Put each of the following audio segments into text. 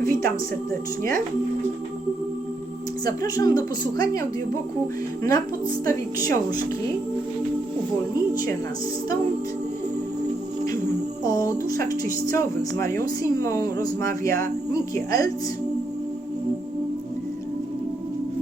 Witam serdecznie. Zapraszam do posłuchania audiobooku na podstawie książki Uwolnijcie nas stąd. O duszach czyścowych z Marią Simą rozmawia Niki Elc.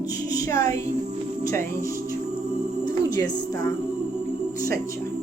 Dzisiaj część 23.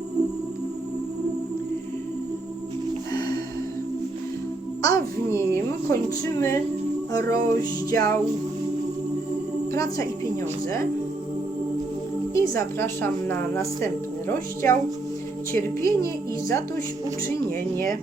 kończymy rozdział Praca i pieniądze. I zapraszam na następny rozdział Cierpienie i zadośćuczynienie.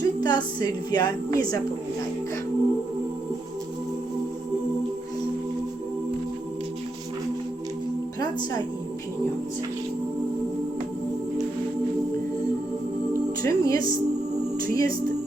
Czyta Sylwia Niezapominajka. Praca i pieniądze. Czym jest, czy jest,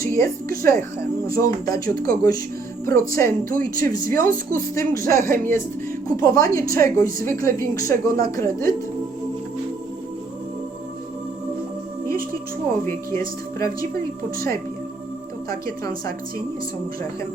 czy jest grzechem żądać od kogoś procentu i czy w związku z tym grzechem jest kupowanie czegoś zwykle większego na kredyt? Jeśli człowiek jest w prawdziwej potrzebie, to takie transakcje nie są grzechem,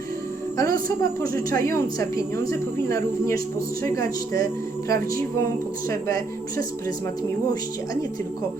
ale osoba pożyczająca pieniądze powinna również postrzegać tę prawdziwą potrzebę przez pryzmat miłości, a nie tylko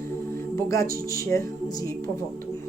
bogacić się z jej powodu.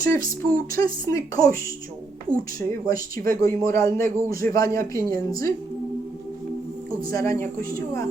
Czy współczesny Kościół uczy właściwego i moralnego używania pieniędzy? Od zarania Kościoła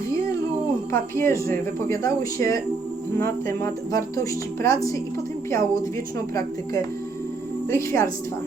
wielu papieży wypowiadało się na temat wartości pracy i potępiało odwieczną praktykę lichwiarstwa.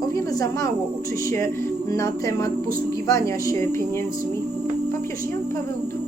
O wiele za mało uczy się na temat posługiwania się pieniędzmi. Papież Jan Paweł II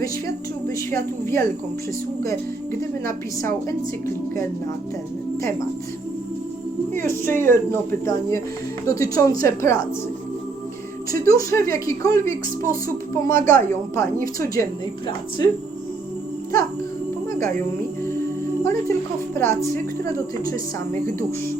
wyświadczyłby światu wielką przysługę, gdyby napisał encyklikę na ten temat. Jeszcze jedno pytanie dotyczące pracy. Czy dusze w jakikolwiek sposób pomagają Pani w codziennej pracy? Tak, pomagają mi, ale tylko w pracy, która dotyczy samych dusz.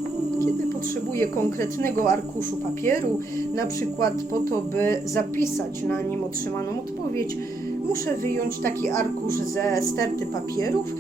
Kiedy potrzebuję konkretnego arkuszu papieru, na przykład po to, by zapisać na nim otrzymaną odpowiedź, muszę wyjąć taki arkusz ze sterty papierów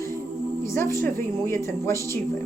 i zawsze wyjmuję ten właściwy.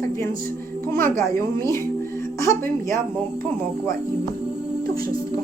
Tak więc pomagają mi, abym ja mo- pomogła im. To wszystko.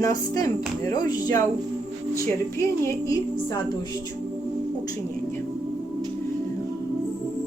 Następny rozdział cierpienie i zadość uczynienie.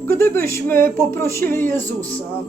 Gdybyśmy poprosili Jezusa,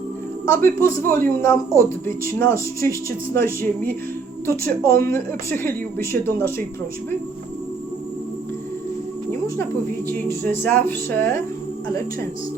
aby pozwolił nam odbyć nasz czyściec na ziemi, to czy On przychyliłby się do naszej prośby? Nie można powiedzieć, że zawsze, ale często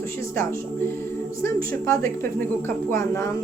to się zdarza. Znam przypadek pewnego kapłana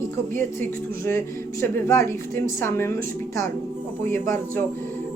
i kobiety, którzy przebywali w tym samym szpitalu. Oboje bardzo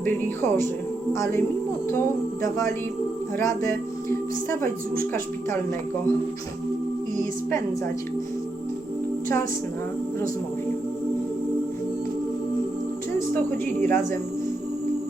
byli chorzy, ale mimo to dawali radę wstawać z łóżka szpitalnego i spędzać czas na rozmowie. Często chodzili razem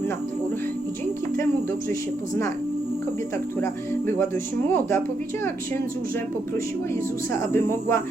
na dwór i dzięki temu dobrze się poznali. Kobieta, która była dość młoda, powiedziała księdzu, że poprosiła Jezusa, aby mogła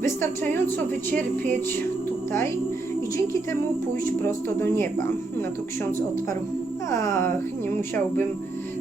wystarczająco wycierpieć tutaj i dzięki temu pójść prosto do nieba. Na to ksiądz odparł: Ach, nie musiałbym,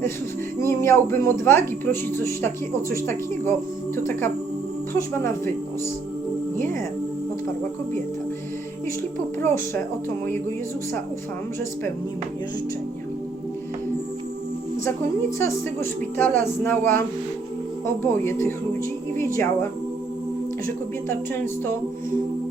nie miałbym odwagi prosić coś o coś takiego. To taka prośba na wynos. Nie, odparła kobieta. Jeśli poproszę o to mojego Jezusa, ufam, że spełni moje życzenia. Zakonnica z tego szpitala znała oboje tych ludzi i wiedziała, że kobieta często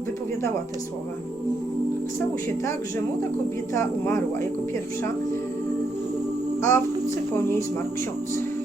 wypowiadała te słowa. Stało się tak, że młoda kobieta umarła jako pierwsza, a wkrótce po niej zmarł ksiądz.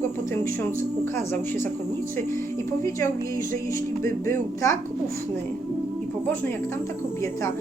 Niedługo potem ksiądz ukazał się zakonnicy i powiedział jej, że jeśli by był tak ufny i pobożny jak tamta kobieta,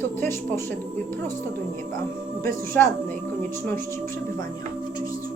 to też poszedłby prosto do nieba, bez żadnej konieczności przebywania w czyśćcu.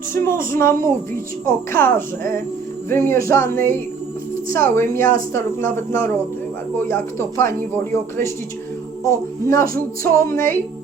Czy można mówić o karze wymierzanej w całe miasta lub nawet narody, albo jak to pani woli określić, o narzuconej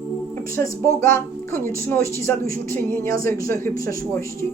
przez Boga konieczności zadośćuczynienia za grzechy przeszłości?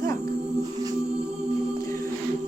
Tak.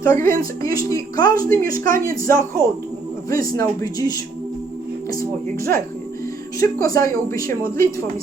Tak więc, jeśli każdy mieszkaniec Zachodu wyznałby dziś swoje grzechy, szybko zająłby się modlitwą i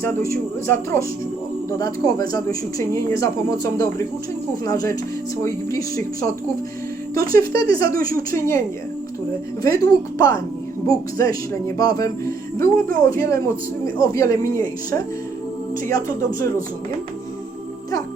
zatroszczył o dodatkowe zadośćuczynienie za pomocą dobrych uczynków na rzecz swoich bliższych przodków, to czy wtedy zadośćuczynienie, które według Pani Bóg ześle niebawem, byłoby o wiele, moc, o wiele mniejsze? Czy ja to dobrze rozumiem? Tak,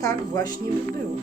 tak właśnie by było.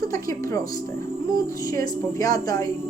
To takie proste. Módl się, spowiadaj,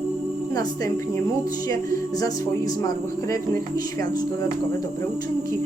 następnie módl się za swoich zmarłych krewnych i świadcz dodatkowe dobre uczynki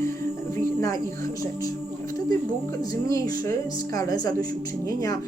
ich, na ich rzecz. Wtedy Bóg zmniejszy skalę zadośćuczynienia,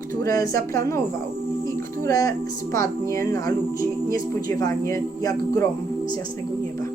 które zaplanował i które spadnie na ludzi niespodziewanie jak grom z jasnego nieba.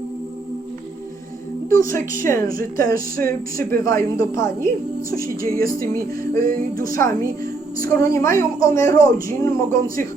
Dusze księży też y, przybywają do pani? Co się dzieje z tymi y, duszami, skoro nie mają one rodzin mogących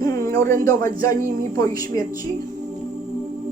mm, orędować za nimi po ich śmierci?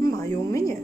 Mają mnie.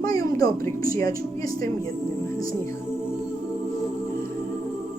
Mają dobrych przyjaciół, jestem jednym z nich.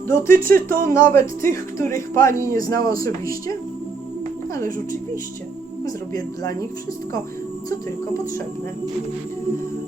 Dotyczy to nawet tych, których pani nie znała osobiście? Ależ oczywiście, zrobię dla nich wszystko, co tylko potrzebne.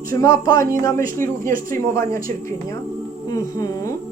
Czy ma pani na myśli również przyjmowania cierpienia? Mhm.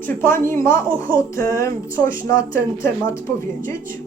Czy pani ma ochotę coś na ten temat powiedzieć?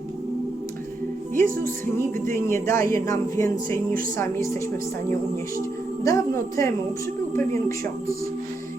Jezus nigdy nie daje nam więcej niż sami jesteśmy w stanie unieść. Dawno temu przybył pewien ksiądz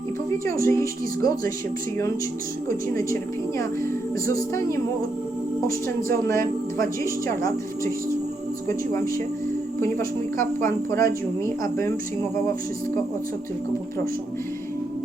i powiedział, że jeśli zgodzę się przyjąć trzy godziny cierpienia, zostanie mu oszczędzone 20 lat w czyśćcu. Zgodziłam się, ponieważ mój kapłan poradził mi, abym przyjmowała wszystko, o co tylko poproszą.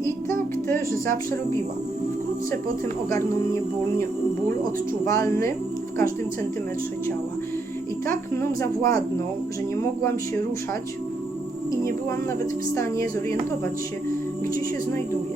I tak też zawsze robiłam. Wkrótce potem ogarnął mnie ból, ból odczuwalny w każdym centymetrze ciała. I tak mną zawładnął, że nie mogłam się ruszać i nie byłam nawet w stanie zorientować się, gdzie się znajduję.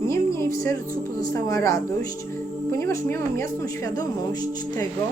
Niemniej w sercu pozostała radość, ponieważ miałam jasną świadomość tego,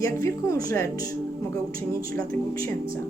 jak wielką rzecz mogę uczynić dla tego księdza.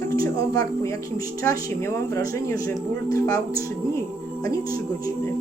Tak czy owak, po jakimś czasie miałam wrażenie, że ból trwał trzy dni, a nie trzy godziny.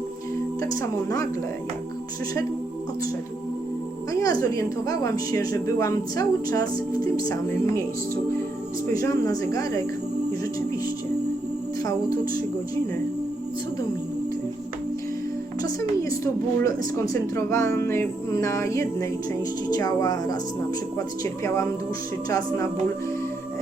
Tak samo nagle, jak przyszedł, odszedł. A ja zorientowałam się, że byłam cały czas w tym samym miejscu. Spojrzałam na zegarek i rzeczywiście trwało to trzy godziny. Czasami jest to ból skoncentrowany na jednej części ciała. Raz na przykład cierpiałam dłuższy czas na ból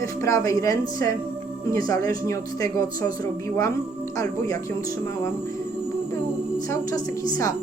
w prawej ręce, niezależnie od tego, co zrobiłam albo jak ją trzymałam. Ból był cały czas taki sam.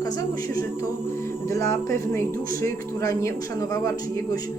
Okazało się, że to dla pewnej duszy, która nie uszanowała czyjegoś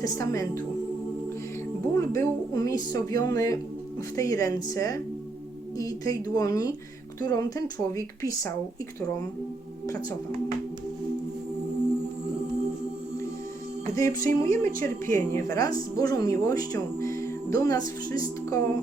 testamentu. Ból był umiejscowiony w tej ręce i tej dłoni, którą ten człowiek pisał i którą pracował. Gdy przyjmujemy cierpienie wraz z Bożą miłością, do nas wszystko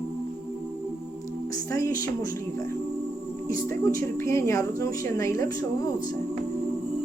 staje się możliwe. I z tego cierpienia rodzą się najlepsze owoce.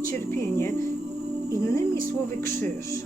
Cierpienie, innymi słowy krzyż,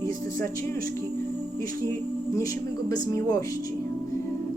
jest za ciężki, jeśli niesiemy go bez miłości,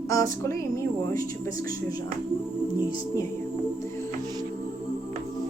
a z kolei miłość bez krzyża nie istnieje.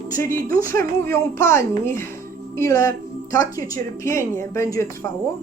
Czyli dusze mówią Pani, ile takie cierpienie będzie trwało?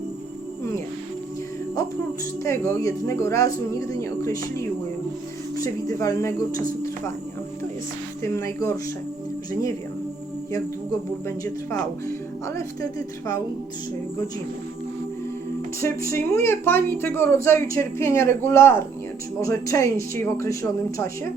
Nie. Oprócz tego jednego razu nigdy nie określiły przewidywalnego czasu trwania. To jest w tym najgorsze, że nie wiem, jak długo ból będzie trwał, ale wtedy trwał 3 godziny. Czy przyjmuje Pani tego rodzaju cierpienia regularnie, czy może częściej w określonym czasie?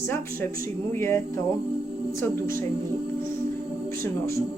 Zawsze przyjmuję to, co dusze mi przynoszą.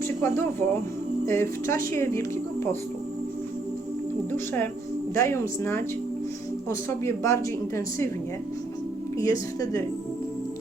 Przykładowo, y, w czasie Wielkiego Postu dusze dają znać o sobie bardziej intensywnie i jest wtedy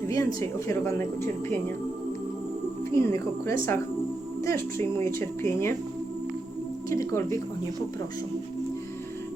więcej ofiarowanego cierpienia. W innych okresach też przyjmuję cierpienie, kiedykolwiek o nie poproszą.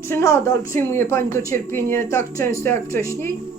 Czy nadal przyjmuje Pani to cierpienie tak często jak wcześniej?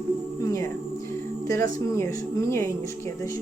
Teraz mniej, mniej niż kiedyś,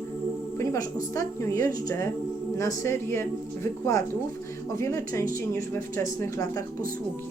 ponieważ ostatnio jeżdżę na serię wykładów o wiele częściej niż we wczesnych latach posługi.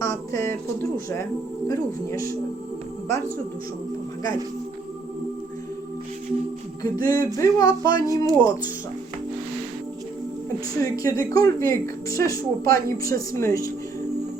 A te podróże również bardzo duszom pomagają. Gdy była Pani młodsza, czy kiedykolwiek przeszło Pani przez myśl,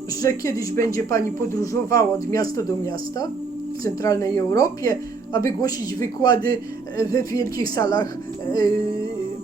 że kiedyś będzie pani podróżowała od miasta do miasta w centralnej Europie, aby głosić wykłady we wielkich salach e,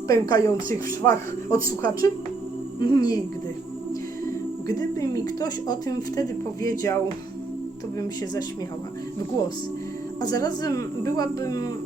pękających w szwach od słuchaczy? Nigdy. Gdyby mi ktoś o tym wtedy powiedział, to bym się zaśmiała w głos, a zarazem byłabym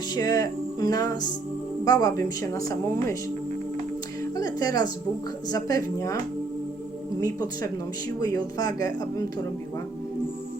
się na, bałabym się na samą myśl. Ale teraz Bóg zapewnia mi potrzebną siłę i odwagę, abym to robiła.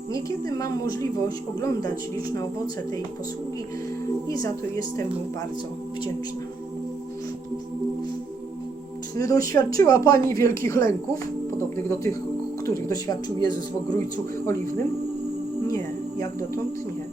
Niekiedy mam możliwość oglądać liczne owoce tej posługi i za to jestem mu bardzo wdzięczna. Czy doświadczyła Pani wielkich lęków, podobnych do tych, których doświadczył Jezus w Ogrójcu Oliwnym? Nie, jak dotąd nie.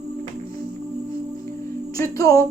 Czy to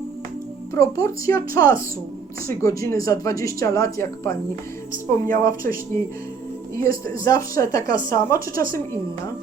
proporcja czasu, 3 godziny za 20 lat, jak Pani wspomniała wcześniej, jest zawsze taka sama, czy czasem inna?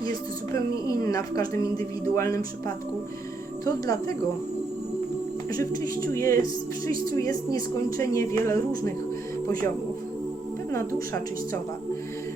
Jest zupełnie inna w każdym indywidualnym przypadku. To dlatego, że w czyściu jest, w czyśćcu jest nieskończenie wiele różnych poziomów. Pewna dusza czyścowa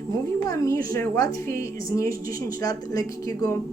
mówiła mi, że łatwiej znieść 10 lat lekkiego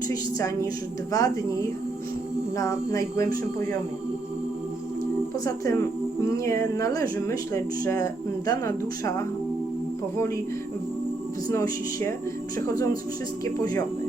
czyśćca niż dwa dni na najgłębszym poziomie. Poza tym nie należy myśleć, że dana dusza powoli wznosi się, przechodząc wszystkie poziomy,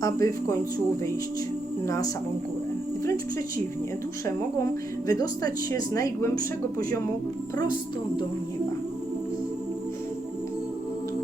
aby w końcu wyjść na samą górę. Wręcz przeciwnie, dusze mogą wydostać się z najgłębszego poziomu prosto do nieba.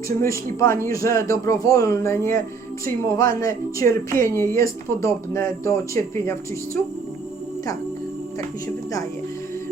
Czy myśli Pani, że dobrowolne, nie przyjmowane cierpienie jest podobne do cierpienia w czyśćcu? Tak, tak mi się wydaje.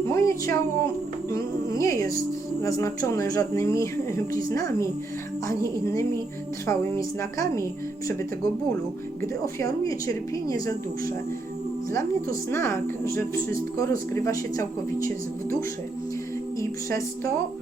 Moje ciało mm, nie jest naznaczone żadnymi bliznami ani innymi trwałymi znakami przebytego bólu. Gdy ofiaruję cierpienie za duszę, dla mnie to znak, że wszystko rozgrywa się całkowicie w duszy i przez to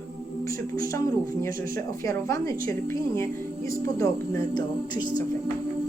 przypuszczam również, że ofiarowane cierpienie jest podobne do czyśćcowego.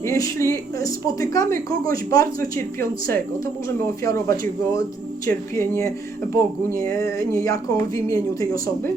Jeśli spotykamy kogoś bardzo cierpiącego, to możemy ofiarować jego cierpienie Bogu nie, niejako w imieniu tej osoby?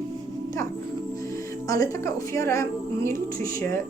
Tak, ale taka ofiara nie liczy się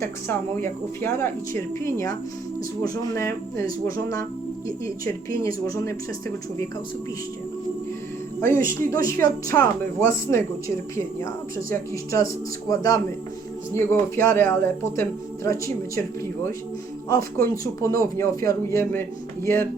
tak samo jak ofiara i cierpienia złożone, złożona, cierpienie złożone przez tego człowieka osobiście. A jeśli doświadczamy własnego cierpienia, przez jakiś czas składamy z niego ofiarę, ale potem tracimy cierpliwość, a w końcu ponownie ofiarujemy je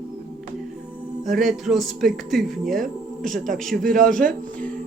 retrospektywnie, że tak się wyrażę,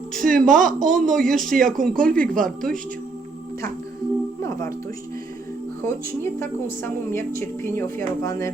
czy ma ono jeszcze jakąkolwiek wartość? Tak, ma wartość, choć nie taką samą jak cierpienie ofiarowane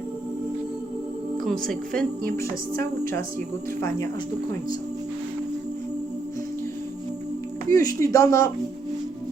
konsekwentnie przez cały czas jego trwania aż do końca. Jeśli dana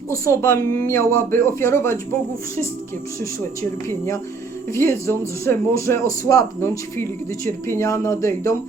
osoba miałaby ofiarować Bogu wszystkie przyszłe cierpienia, wiedząc, że może osłabnąć w chwili, gdy cierpienia nadejdą,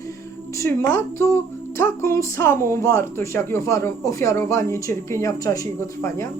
czy ma to taką samą wartość, jak ofiaro- ofiarowanie cierpienia w czasie jego trwania?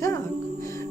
Tak.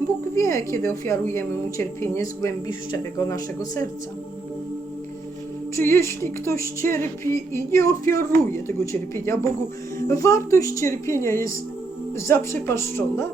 Bóg wie, kiedy ofiarujemy mu cierpienie z głębi szczerego naszego serca. Czy jeśli ktoś cierpi i nie ofiaruje tego cierpienia Bogu, wartość cierpienia jest zaprzepaszczona?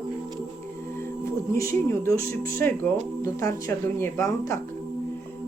W odniesieniu do szybszego dotarcia do nieba, tak.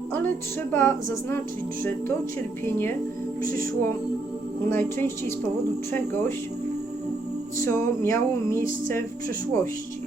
Ale trzeba zaznaczyć, że to cierpienie przyszło najczęściej z powodu czegoś, co miało miejsce w przeszłości.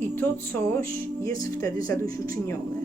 I to coś jest wtedy zadośćuczynione.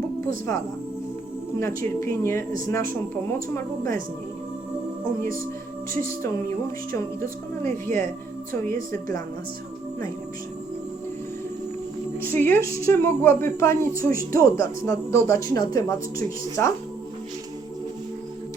Bóg pozwala na cierpienie z naszą pomocą albo bez niej. On jest czystą miłością i doskonale wie, co jest dla nas najlepsze. Czy jeszcze mogłaby Pani coś dodać na, dodać na temat czyśćca?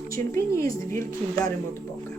Cierpienie jest wielkim darem od Boga.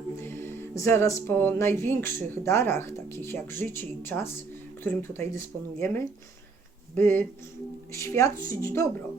Zaraz po największych darach, takich jak życie i czas, którym tutaj dysponujemy, by świadczyć dobro,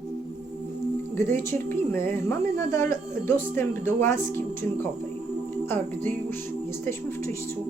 gdy cierpimy, mamy nadal dostęp do łaski uczynkowej, a gdy już jesteśmy w czyśćcu,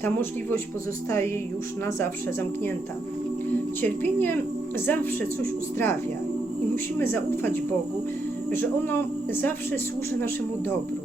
ta możliwość pozostaje już na zawsze zamknięta. Cierpienie zawsze coś uzdrawia i musimy zaufać Bogu, że ono zawsze służy naszemu dobru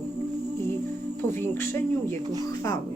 i powiększeniu Jego chwały.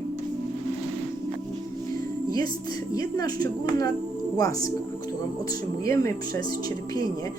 Jest jedna szczególna łaska, którą otrzymujemy przez cierpienie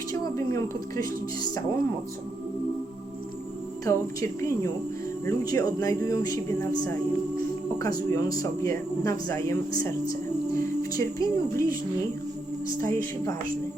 chciałabym ją podkreślić z całą mocą. To w cierpieniu ludzie odnajdują siebie nawzajem, okazują sobie nawzajem serce. W cierpieniu bliźni staje się ważny,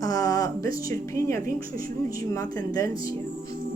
a bez cierpienia większość ludzi ma tendencję,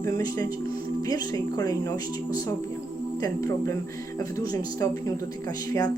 by myśleć w pierwszej kolejności o sobie. Ten problem w dużym stopniu dotyka świat,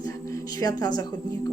świata zachodniego.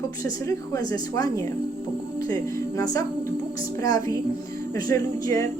Poprzez rychłe zesłanie na zachód Bóg sprawi, że ludzie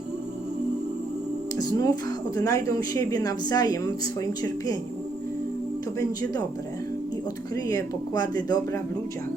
znów odnajdą siebie nawzajem w swoim cierpieniu. To będzie dobre i odkryje pokłady dobra w ludziach,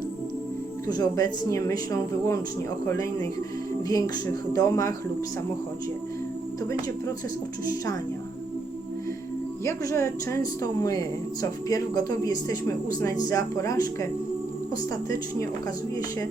którzy obecnie myślą wyłącznie o kolejnych większych domach lub samochodzie. To będzie proces oczyszczania. Jakże często my, co wpierw gotowi jesteśmy uznać za porażkę, ostatecznie okazuje się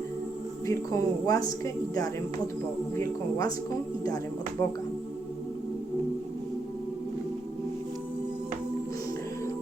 wielką łaskę i darem od Boga, wielką łaską i darem od Boga.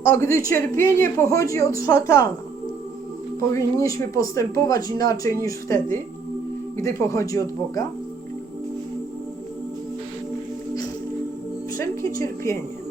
A gdy cierpienie pochodzi od szatana, powinniśmy postępować inaczej niż wtedy, gdy pochodzi od Boga? Wszelkie cierpienie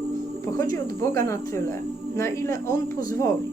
pochodzi od Boga na tyle, na ile On pozwoli,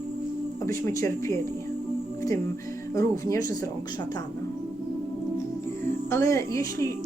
abyśmy cierpieli, w tym również z rąk szatana. Ale jeśli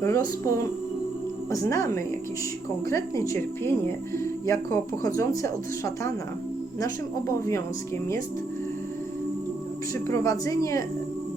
rozpoznamy jakieś konkretne cierpienie jako pochodzące od szatana, naszym obowiązkiem jest przyprowadzenie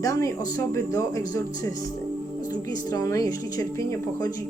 danej osoby do egzorcysty. Z drugiej strony, jeśli cierpienie pochodzi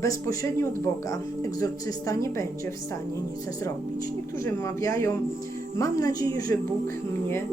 bezpośrednio od Boga, egzorcysta nie będzie w stanie nic zrobić. Niektórzy mawiają, mam nadzieję, że Bóg mnie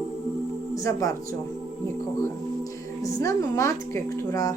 za bardzo nie kocha. Znam matkę, która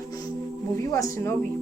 mówiła synowi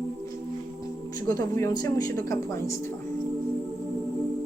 przygotowującemu się do kapłaństwa.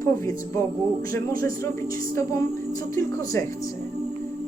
Powiedz Bogu, że może zrobić z tobą, co tylko zechce.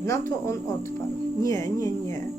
Na to on odparł: Nie, nie, nie,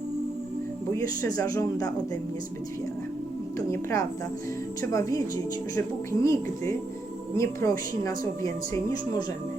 bo jeszcze zażąda ode mnie zbyt wiele. To nieprawda. Trzeba wiedzieć, że Bóg nigdy nie prosi nas o więcej niż możemy.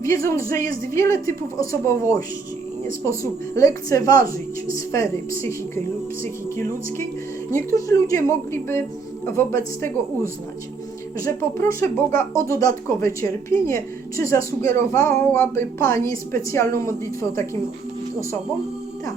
Wiedząc, że jest wiele typów osobowości nie sposób lekceważyć sfery psychiki, psychiki ludzkiej, niektórzy ludzie mogliby wobec tego uznać, że poproszę Boga o dodatkowe cierpienie, czy zasugerowałaby Pani specjalną modlitwę takim osobom? Tak.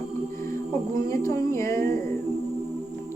Ogólnie to nie.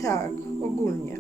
Tak, ogólnie.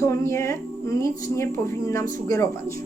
To nie, nic nie powinnam sugerować.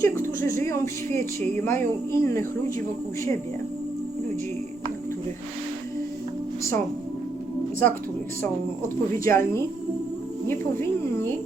Ludzie, którzy żyją w świecie i mają innych ludzi wokół siebie, ludzi, których są, za których są odpowiedzialni, nie powinni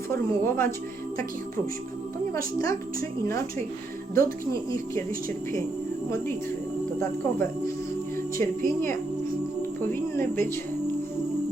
formułować takich próśb, ponieważ tak czy inaczej dotknie ich kiedyś cierpienie. Modlitwy dodatkowe cierpienie powinny być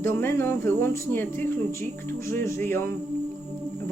domeną wyłącznie tych ludzi, którzy żyją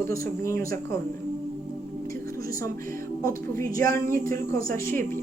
odosobnieniu zakonnym. Tych, którzy są odpowiedzialni tylko za siebie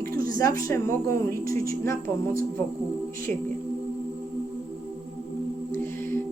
i którzy zawsze mogą liczyć na pomoc wokół siebie.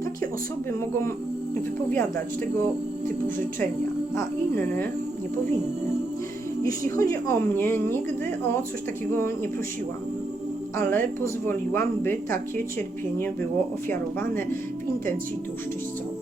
Takie osoby mogą wypowiadać tego typu życzenia, a inne nie powinny. Jeśli chodzi o mnie, nigdy o coś takiego nie prosiłam, ale pozwoliłam, by takie cierpienie było ofiarowane w intencji dusz czyścowych.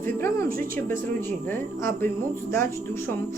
Wybrałam życie bez rodziny, aby móc dać duszom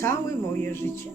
całe moje życie.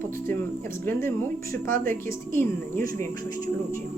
Pod tym względem mój przypadek jest inny niż większość ludzi.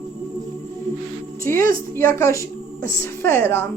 Czy jest jakaś sfera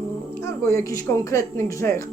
albo jakiś konkretny grzech,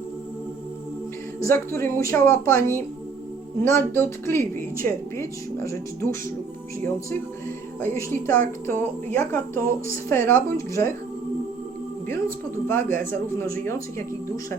za który musiała Pani nadotkliwie cierpieć na rzecz dusz lub żyjących? A jeśli tak, to jaka to sfera bądź grzech? Biorąc pod uwagę zarówno żyjących, jak i dusze,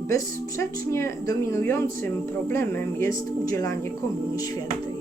bezsprzecznie dominującym problemem jest udzielanie Komunii Świętej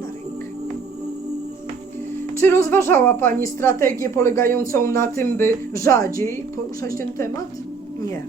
na rękę. Czy rozważała Pani strategię polegającą na tym, by rzadziej poruszać ten temat? Nie.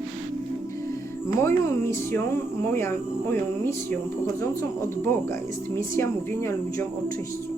Moją misją, moja, moją misją pochodzącą od Boga jest misja mówienia ludziom o czyśćcu.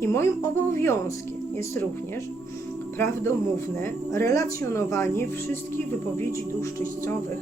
I moim obowiązkiem jest również prawdomówne relacjonowanie wszystkich wypowiedzi dusz czyścowych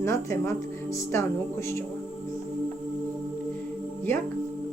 na temat stanu Kościoła. Jak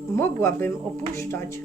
mogłabym opuszczać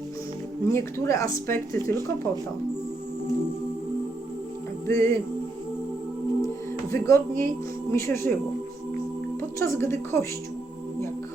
niektóre aspekty tylko po to, by wygodniej mi się żyło. Podczas gdy Kościół, jak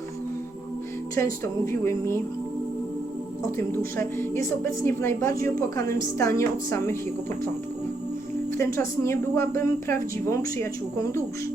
często mówiły mi o tym dusze, jest obecnie w najbardziej opłakanym stanie od samych jego początków. W ten czas nie byłabym prawdziwą przyjaciółką dusz.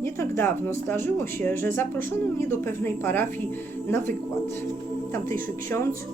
Nie tak dawno zdarzyło się, że zaproszono mnie do pewnej parafii na wykład. Tamtejszy ksiądz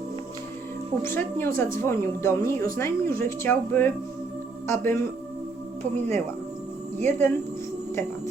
uprzednio zadzwonił do mnie i oznajmił, że chciałby, abym pominęła jeden temat.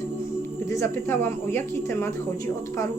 Gdy zapytałam, o jaki temat chodzi, odparł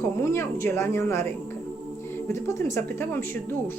komunia udzielania na rękę. Gdy potem zapytałam się dusz,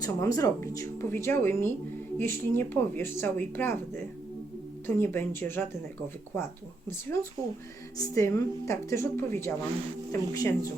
co mam zrobić, powiedziały mi, jeśli nie powiesz całej prawdy, to nie będzie żadnego wykładu. W związku z tym tak też odpowiedziałam temu księdzu.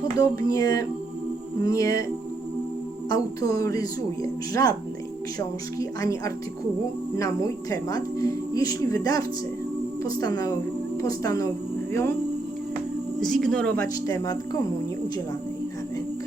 Podobnie nie autoryzuję żadnej książki ani artykułu na mój temat, jeśli wydawcy postanow- postanowią zignorować temat komunii udzielanej na rękę.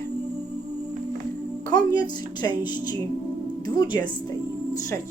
Koniec części 23.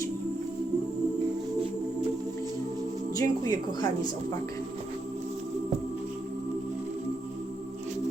Dziękuję kochani za uwagę.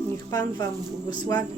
Niech Pan Wam błogosławi.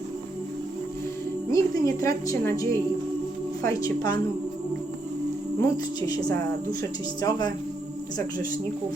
Nigdy nie traćcie nadziei. Ufajcie Panu. Módlcie się za dusze czyścowe, za grzeszników.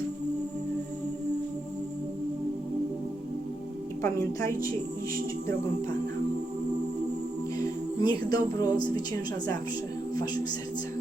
Pamiętajcie iść drogą Pana. Niech dobro zwycięża zawsze w Waszych sercach.